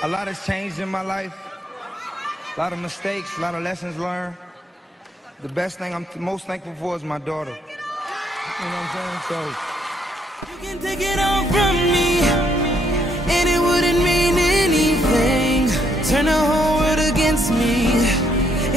A lot has changed in my life. A lot of mistakes, a lot of lessons learned. The best thing I'm most thankful for is my daughter. You know what I'm saying? So. You can take it all from me, and it wouldn't mean anything. Turn the whole world against me,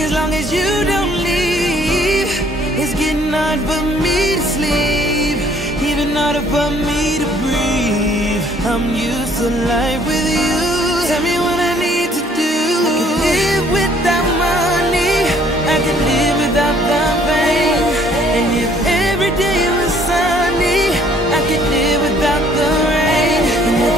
as long as you don't leave. It's getting hard for me to sleep, even harder for me to breathe. I'm used to life with you. Tell me what I need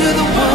you're the one.